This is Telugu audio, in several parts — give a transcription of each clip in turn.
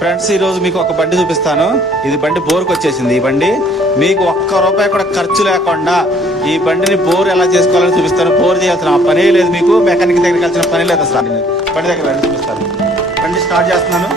ఫ్రెండ్స్ ఈ రోజు మీకు ఒక బండి చూపిస్తాను. ఇది బండి బోర్కి వచ్చేసింది ఈ బండి మీకు ఒక్క రూపాయి కూడా ఖర్చు లేకుండా ఈ బండిని బోర్ ఎలా చేసుకోవాలని చూపిస్తాను. బోర్ చేయాల్సిన పనే లేదు మీకు. మెకానిక్ దగ్గరికి వెళ్ళిన పని లేదు అసలు బండి దగ్గర రండి చూపిస్తాను. బండి స్టార్ట్ చేస్తున్నాను.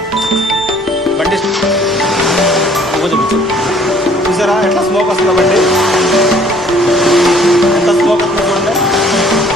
బండి చూసారా? ఎట్లా స్మోక్ వస్తుందో బండి? ఎంత స్మోక్ వస్తుందో చూడండి.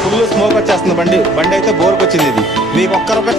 ఫుల్ స్మోక్ వచ్చేస్తుంది బండి. బండి అయితే బోర్కి వచ్చింది ఇది. మీకు ఒక్క రూపాయి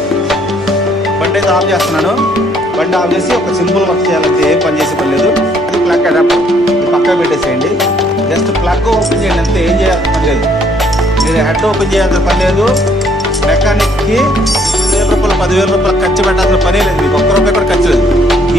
బండి అయితే ఆఫ్ చేస్తున్నాను. బండి ఆఫ్ చేసి ఒక సింపుల్ వర్క్ చేయాలంటే ఏ పని చేసే పని లేదు. ఇది ప్లగ్ అడాప్టర్ ఇది పక్కన పెట్టేసేయండి. జస్ట్ ప్లగ్ ఓపెన్ చేయండి అంతే ఏం చేయాల్సిన పని లేదు. మీరు హెడ్ ఓపెన్ చేయాల్సిన పని లేదు. మెకానిక్కి వేల రూపాయలు పదివేల రూపాయలు ఖర్చు పెట్టాల్సిన పనే లేదు. మీకు ఒక్క రూపాయి కూడా ఖర్చు లేదు.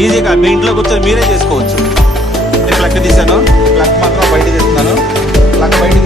ఈజీగా మీ ఇంట్లో కూర్చొని మీరే చేసుకోవచ్చు. నేను ప్లగ్ తీశాను. ప్లగ్ మాత్రం బయట తీస్తున్నాను ప్లగ్ బయట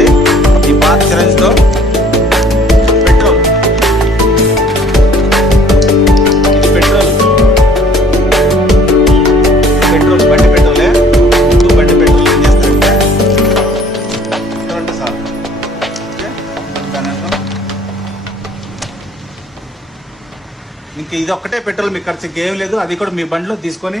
ఇంక ఇది ఒక్కటే పెట్రోల్ మీకు ఖర్చు ఇంకేం లేదు. అది కూడా మీ బండిలో తీసుకొని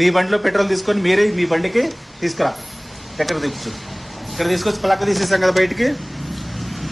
మీ బండిలో పెట్రోల్ తీసుకొని మీరే మీ బండికి తీసుకురా. ఎక్కడ తీసు ఇక్కడ తీసుకొచ్చి ప్లగ్ తీసేసాం కదా బయటికి.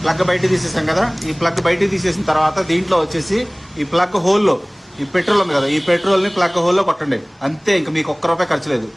ప్లగ్ బయట తీసేసాం కదా. ఈ ప్లగ్ బయటికి తీసేసిన తర్వాత దీంట్లో వచ్చేసి ఈ ప్లగ్ హోల్లో ఈ పెట్రోల్ ఉంది కదా ఈ పెట్రోల్ని ప్లగ్ హోల్లో కొట్టండి. అంతే ఇంక మీకు ఒక్క రూపాయి ఖర్చు లేదు.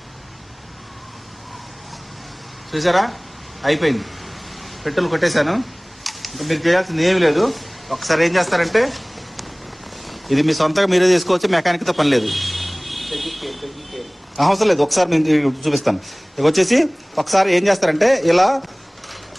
చూసారా? అయిపోయింది. పెట్రోల్ కొట్టేశాను. ఇంకా మీరు చేయాల్సింది ఏమీ లేదు. ఒకసారి ఏం చేస్తారంటే ఇది మీ సొంతంగా మీరే తీసుకోవచ్చు మెకానిక్తో పని లేదు. అవసరం లేదు ఒకసారి నేను చూపిస్తాను. ఇక వచ్చేసి ఒకసారి ఏం చేస్తారంటే ఇలా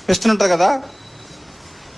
పిస్టన్ ఉంటుంది కదా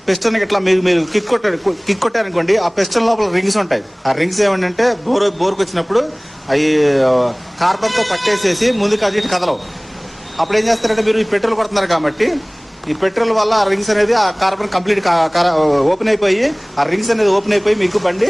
పిస్టన్ ఇట్లా మీరు మీరు కిక్ కొట్టారు కిక్ కొట్టారనుకోండి ఆ పిస్టన్ లోపల రింగ్స్ ఉంటాయి. ఆ రింగ్స్ ఏమంటే బోర్ బోర్కి వచ్చినప్పుడు అవి కార్బన్తో పట్టేసేసి ముందుకు అది కదలవు. అప్పుడు ఏం చేస్తారంటే మీరు ఈ పెట్రోల్ కొడుతున్నారు కాబట్టి ఈ పెట్రోల్ వల్ల ఆ రింగ్స్ అనేది ఆ కార్బన్ కంప్లీట్ ఓపెన్ అయిపోయి ఆ రింగ్స్ అనేది ఓపెన్ అయిపోయి మీకు బండి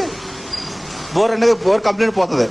బోర్ అనేది బోర్ కంప్లీట్ పోతుంది.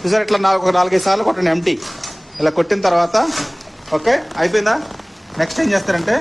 చూసారు ఇట్లా నాలుగు ఒక నాలుగైదు సార్లు కొట్టండి ఎంటీ ఇలా కొట్టిన తర్వాత ఓకే అయిపోయిందా? నెక్స్ట్ ఏం చేస్తారంటే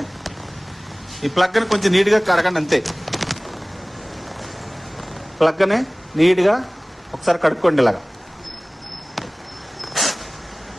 ఈ ప్లగ్ని కొంచెం నీట్గా కడగండి అంతే. ప్లగ్ని నీట్గా ఒకసారి కడుక్కోండి ఇలాగా.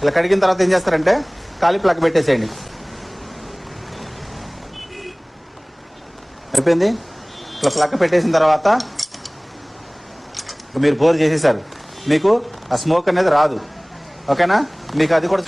ఇలా కడిగిన తర్వాత ఏం చేస్తారంటే ఖాళీ ప్లగ్ పెట్టేసేయండి. అయిపోయింది? ఇట్లా ప్లగ్ పెట్టేసిన తర్వాత మీరు బోర్ చేసేసారు. మీకు ఆ స్మోక్ అనేది రాదు. ఓకేనా? మీకు అది కూడా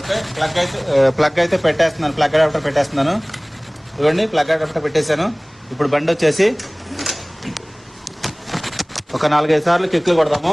ఓకే ప్లగ్ అయితే ప్లగ్ అయితే పెట్టేస్తున్నాను. ప్లగ్ అడాప్టర్ పెట్టేస్తున్నాను. ఇవ్వండి ప్లగ్ అడాప్టర్ పెట్టేశాను. ఇప్పుడు బండి వచ్చేసి ఒక నాలుగైదు సార్లు కిక్లు కొడదాము.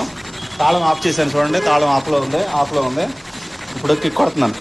తాళం ఆఫ్ చేశాను చూడండి. తాళం ఆఫ్లో ఉంది ఆఫ్లో ఉంది. ఇప్పుడు కిక్ కొడుతున్నాను.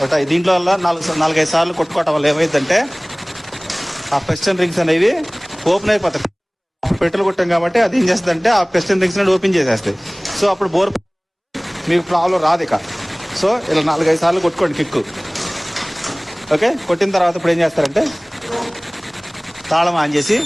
బట్ దీంట్లో వల్ల నాలుగు నాలుగైదు సార్లు కొట్టుకోవటం వల్ల ఏమైందంటే ఆ పెస్టన్ రింగ్స్ అనేవి ఓపెన్ అయిపోతాయి. పెట్రోల్ కొట్టాం కాబట్టి అది ఏం చేస్తుందంటే ఆ పెస్టన్ రింగ్స్ ఓపెన్ చేసేస్తాయి. సో అప్పుడు బోర్ మీకు ప్రాబ్లం రాదు ఇక. సో ఇలా నాలుగైదు సార్లు కొట్టుకోండి కిక్కు. ఓకే? కొట్టిన తర్వాత ఇప్పుడు ఏం చేస్తారంటే తాళం ఆన్ చేసి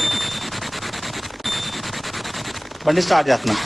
బండి స్టార్ట్ చేస్తున్నాం.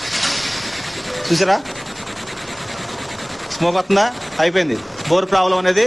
చూసారా? స్మోక్ వస్తుందా? అయిపోయింది. బోర్ ప్రాబ్లం అనేది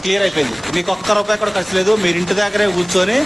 క్లియర్ అయిపోయింది. మీకు ఒక్క రూపాయి కూడా ఖర్చు లేదు. మీరు ఇంటి దగ్గరే కూర్చొని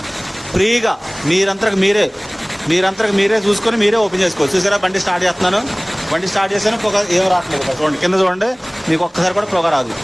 ఫ్రీగా మీరంతరకు మీరే మీరంతరకు మీరే చూసుకొని మీరే ఓపెన్ చేసుకోవచ్చు. చూసారా? బండి స్టార్ట్ చేస్తున్నాను. బండి స్టార్ట్ చేశాను పొగ ఏం రావట్లేదు చూడండి కింద చూడండి. మీకు ఒక్కసారి కూడా పొగ రాదు.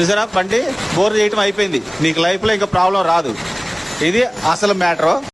చూసారా? బండి బోర్ చేయటం అయిపోయింది. మీకు లైఫ్లో ఇంకా ప్రాబ్లం రాదు. ఇది అసలు మ్యాటరు.